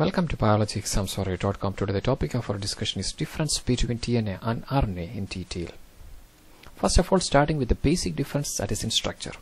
Welcome to biologyexams4u.com. Today the topic of our discussion is difference between DNA and RNA in detail. First of all starting with the basic difference that is in structure.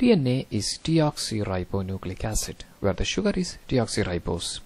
DNA is deoxyribonucleic acid where the sugar is deoxyribose.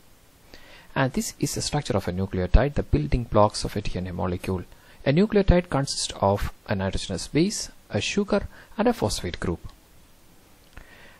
And this is the structure of a nucleotide, the building blocks of a DNA molecule. A nucleotide consists of a nitrogenous base, a sugar and a phosphate group.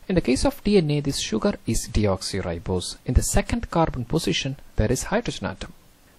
In the case of DNA, this sugar is deoxyribose. In the second carbon position, there is hydrogen atom.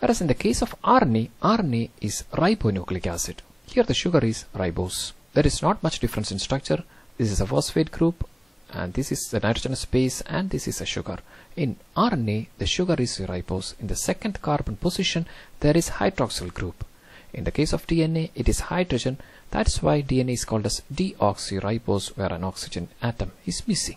Whereas in the case of RNA, RNA is ribonucleic acid. Here the sugar is ribose. There is not much difference in structure. This is a phosphate group and this is the nitrogenous base and this is a sugar. In RNA, the sugar is ribose. In the second carbon position, there is hydroxyl group. In the case of DNA, it is hydrogen. That's why DNA is called as deoxyribose where an oxygen atom is missing.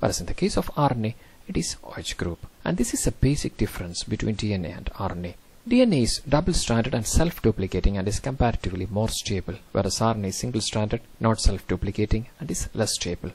Whereas in the case of RNA, it is OH group. And this is a basic difference between DNA and RNA. DNA is double-stranded and self-duplicating and is comparatively more stable, whereas RNA is single-stranded, not self-duplicating and is less stable.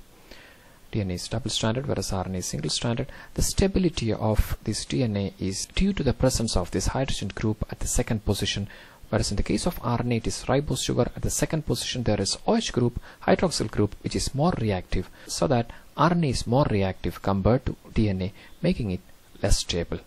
DNA is double-stranded whereas RNA is single-stranded. The stability of this DNA is due to the presence of this hydrogen group at the second position whereas in the case of RNA it is ribose sugar at the second position there is OH group hydroxyl group which is more reactive so that RNA is more reactive compared to DNA making it less stable.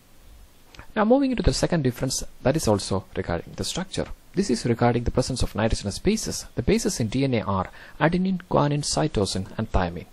Now moving into the second difference that is also regarding the structure. This is regarding the presence of nitrogenous bases. The bases in DNA are adenine, guanine, cytosine and thymine.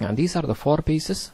And these are the four bases.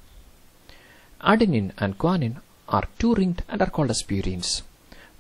Adenine and guanine are two-ringed and are called as purines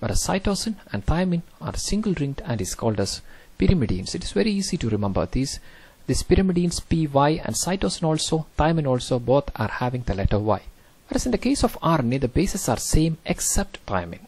whereas cytosine and thymine are single ringed and is called as pyrimidines. It is very easy to remember these. These pyrimidines PY and cytosine also, thymine also both are having the letter Y. Whereas in the case of RNA the bases are same except thymine.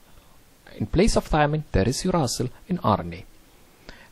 In place of thymine there is uracil in RNA.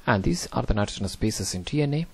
And these are the nitrogenous bases in DNA.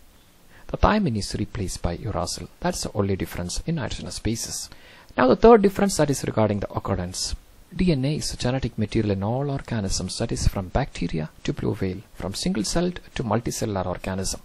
The thymine is replaced by uracil. That's the only difference in nitrogenous bases. Now the third difference that is regarding the occurrence. DNA is a genetic material in all organisms that is from bacteria to blue whale, from single-celled to multicellular organism.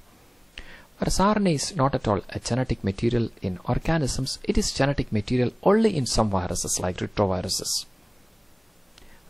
Whereas RNA is not at all a genetic material in organisms, it is genetic material only in some viruses like retroviruses.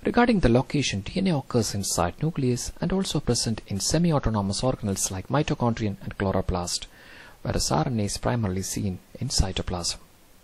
Regarding the location, DNA occurs inside nucleus and also present in semi-autonomous organelles like mitochondrion and chloroplast, whereas RNA is primarily seen in cytoplasm.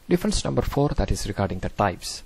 Difference number 4 that is regarding the types.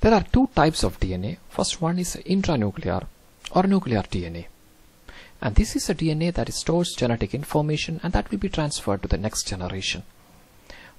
There are two types of DNA. First one is intranuclear or nuclear DNA. And this is a DNA that stores genetic information and that will be transferred to the next generation.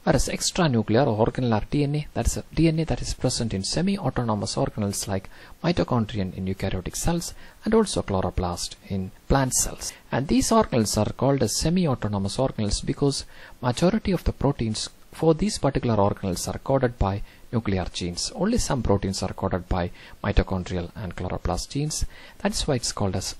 Whereas extranuclear or organellar DNA, that is a DNA that is present in semi-autonomous organelles like mitochondrion in eukaryotic cells and also chloroplast in plant cells. And these organelles are called as semi-autonomous organelles because majority of the proteins for these particular organelles are coded by nuclear genes. Only some proteins are coded by mitochondrial and chloroplast genes. That's why it's called as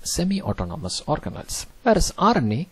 semi-autonomous organelles. Whereas RNA,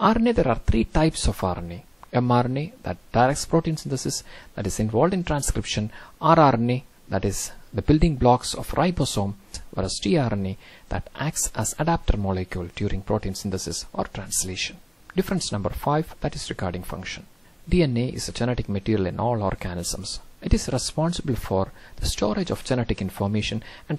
RNA there are three types of RNA. mRNA that directs protein synthesis that is involved in transcription, rRNA that is the building blocks of ribosome, whereas tRNA that acts as adapter molecule during protein synthesis or translation. Difference number 5 that is regarding function. DNA is a genetic material in all organisms. It is responsible for the storage of genetic information and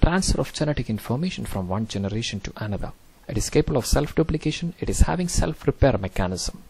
transfer of genetic information from one generation to another. It is capable of self-duplication. It is having self-repair mechanism.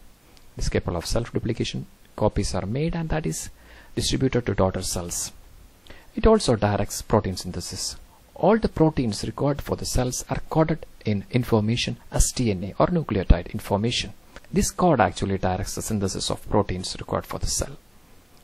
It is capable of self-duplication. Copies are made and that is distributed to daughter cells. It also directs protein synthesis. All the proteins required for the cells are coded in information as DNA or nucleotide information. This code actually directs the synthesis of proteins required for the cell.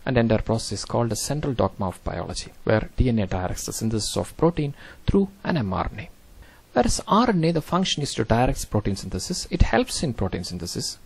And entire process is called the central dogma of biology, where DNA directs the synthesis of protein through an mRNA. Whereas RNA, the function is to direct protein synthesis. It helps in protein synthesis.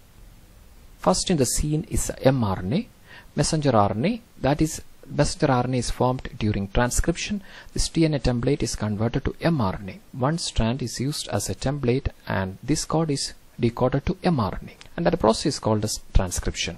First in the scene is mRNA, messenger RNA, that is messenger RNA is formed during transcription. This DNA template is converted to mRNA. One strand is used as a template and this code is decoded to mRNA and that process is called as transcription.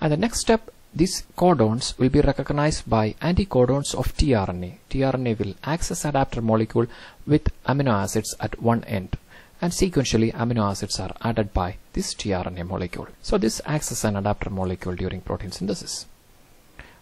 And the next step these codons will be recognized by anticodons of tRNA. tRNA will access adapter molecule with amino acids at one end and sequentially amino acids are added by this tRNA molecule. So this acts as an adapter molecule during protein synthesis.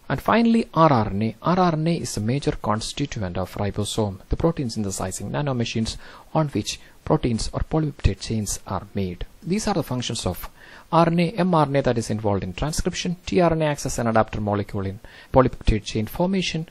And finally, rRNA. rRNA is a major constituent of ribosome, the protein synthesizing nanomachines on which proteins or polypeptide chains are made. These are the functions of RNA, mRNA that is involved in transcription, tRNA acts as an adapter molecule in polypeptide chain formation,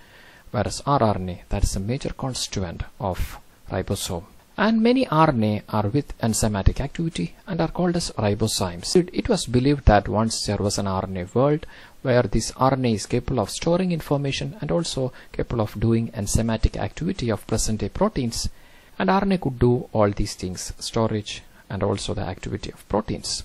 whereas rRNA that is a major constituent of ribosome. And many RNA are with enzymatic activity and are called as ribozymes. It, it was believed that once there was an RNA world where this RNA is capable of storing information and also capable of doing enzymatic activity of present day proteins and RNA could do all these things storage and also the activity of proteins.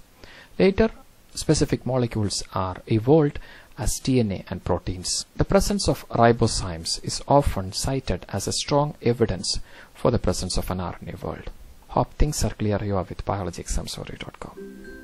Later specific molecules are evolved as DNA and proteins. The presence of ribozymes is often cited as a strong evidence for the presence of an RNA world. Hope things are clear. Are with biologyexams4u.com.